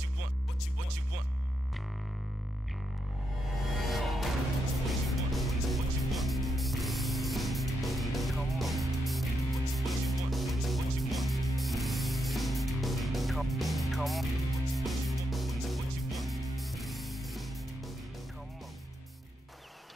what you want, what you what you want.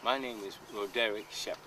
My name is Roderick Shepherd.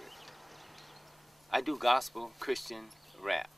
I do gospel Christian rap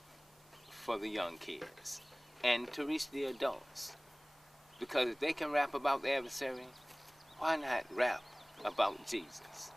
for the young kids and to reach the adults. Because if they can rap about the adversary, why not rap about Jesus?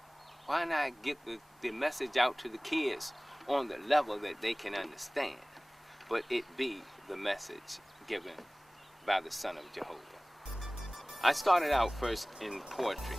Why not get the, the message out to the kids on the level that they can understand, but it be the message given by the Son of Jehovah? I started out first in poetry.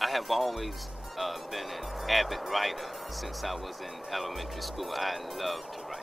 I have always uh, been an avid writer since I was in elementary school. I love to write.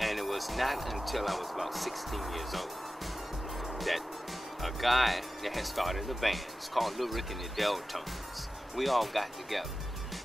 And it was not until I was about 16 years old that a guy that had started a band, it's called Little Rick and the Deltones, we all got together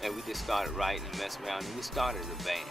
and we just started writing and messing around and we started a band.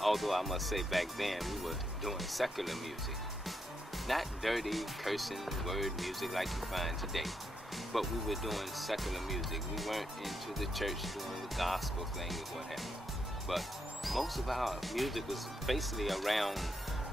Although I must say back then we were doing secular music. Not dirty, cursing, word music like you find today but we were doing secular music. We weren't into the church doing the gospel thing or what have. But most of our music was basically around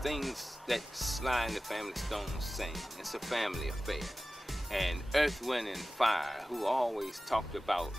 things that Sly and the Family Stone sing. It's a family affair. And Earth, Wind, and Fire, who always talked about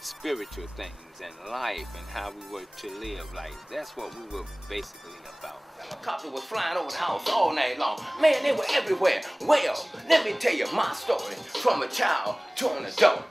spiritual things and life and how we were to live life. That's what we were basically about. Helicopter was flying over the house all night long. Man, they were everywhere. Well, let me tell you my story from a child to an adult.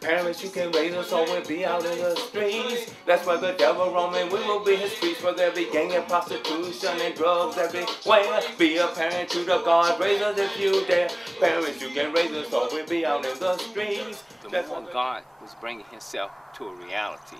Parents, you can raise us or we'll be out in the streets. That's where the devil roaming. We will be his streets where there be gang and prostitution and drugs everywhere. Be a parent to the God, raise us if you dare. Parents, you can raise us or we'll be out in the streets. The That's more God was bringing himself to a reality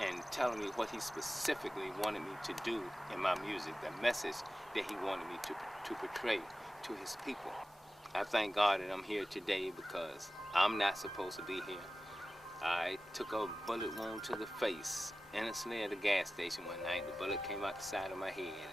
and telling me what he specifically wanted me to do in my music, the message that he wanted me to, to portray to his people. I thank God that I'm here today because I'm not supposed to be here. I took a bullet wound to the face innocently at a gas station one night. The bullet came out the side of my head.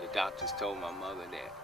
And the doctors told my mother that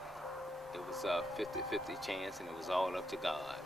it was a 50-50 chance and it was all up to God.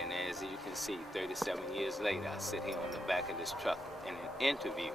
And as you can see, 37 years later, I sit here on the back of this truck in an interview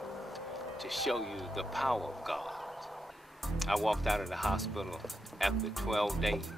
to show you the power of God. I walked out of the hospital after 12 days.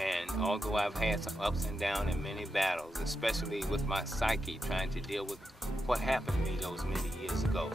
And although I've had some ups and downs and many battles, especially with my psyche trying to deal with what happened to me those many years ago,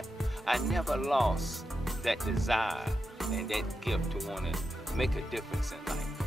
I never lost that desire and that gift to want to make a difference in life.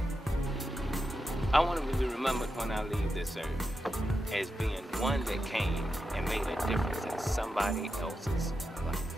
I want to be remembered when I leave this earth as being one that came and made a difference in somebody else's life.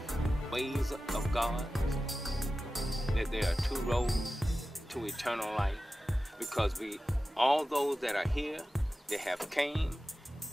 Ways of God, that there are two roads to eternal life because we, all those that are here, that have came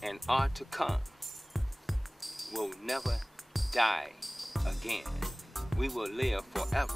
and are to come, will never die again. We will live forever.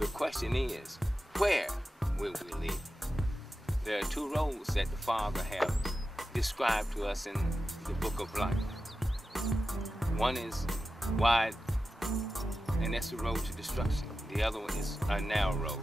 The question is, where will we live? There are two roads that the Father have described to us in the book of life. One is wide, and that's the road to destruction. The other one is a narrow road,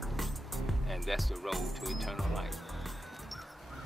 and that's the road to eternal life.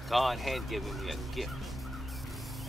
God had given me a gift,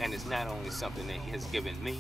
and it's not only something that He has given me,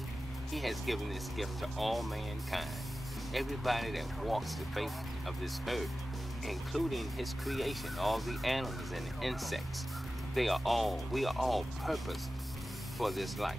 He has given this gift to all mankind. Everybody that walks the face of this earth including his creation, all the animals and the insects. They are all, we are all purposed for this life.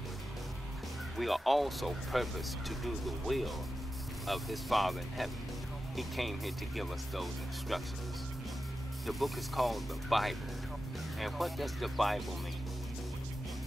We are also purposed to do the will of his Father in heaven. He came here to give us those instructions. The book is called the Bible. And what does the Bible mean?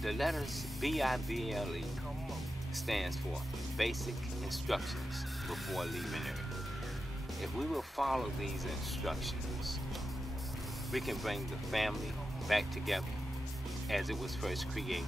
The letters B-I-B-L-E stands for Basic Instructions Before Leaving Earth. If we will follow these instructions, we can bring the family back together as it was first created.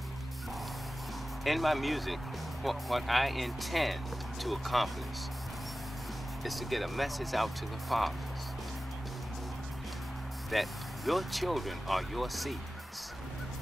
In my music, what, what I intend to accomplish is to get a message out to the fathers that your children are your seeds.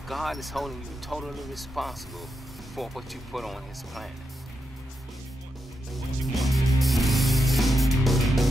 God is holding you totally responsible for what you put on his planet.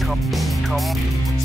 Come, come.